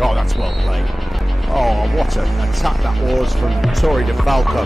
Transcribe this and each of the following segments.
Oh, that's well played. Oh, what an attack that was from Tori DeFalco.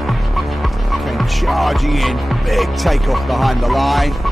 Came charging in, big take off behind the line.